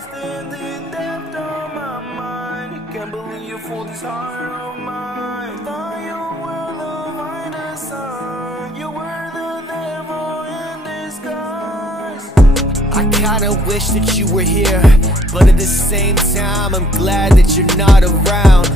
standing depth on my mind. I can't believe you for this heart of mine. Thought you were the final sign. You were the devil in disguise. I kinda wish that you were here, but at the same time, I'm glad that you're not around.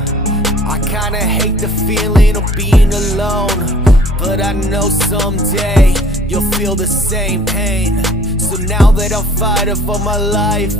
I kinda hate the feeling of being alone, but I know someday you'll feel the same pain. So now that I'm fighting for my life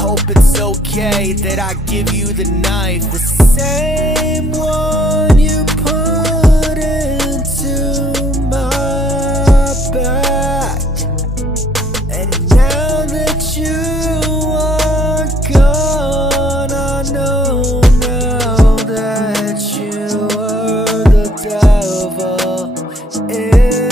hope it's okay that I give you the knife. The same one you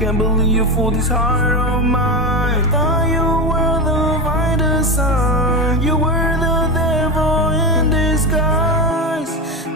Can't believe you fooled this heart of mine. Thought you were the finder son. You were the devil in disguise.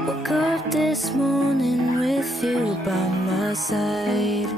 Woke up this morning with you by my side.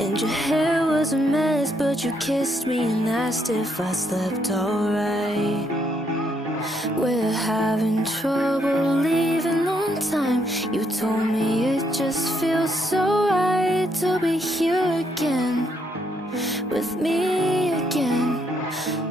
And your hair was a mess, but you kissed me and asked if I slept alright. We're having trouble leaving on time. You told me it just feels so to be here again, with me again.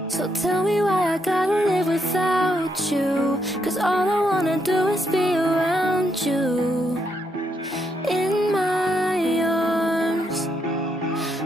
So tell me why I gotta live without you. Cause all I wanna do is be around you. In my arms.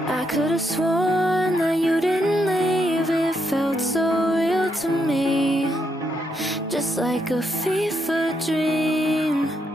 I could've sworn that you didn't leave. It felt so real to me. Just like a fever dream.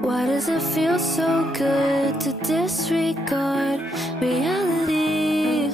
Why does it feel so good to disregard reality?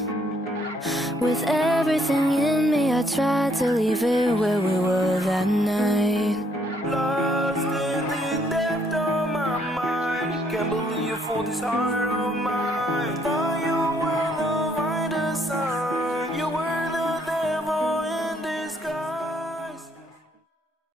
With everything in me, I tried to leave it where we were that night. Lost in the depth of my mind. Can't believe you fooled this heart of mine. Thought you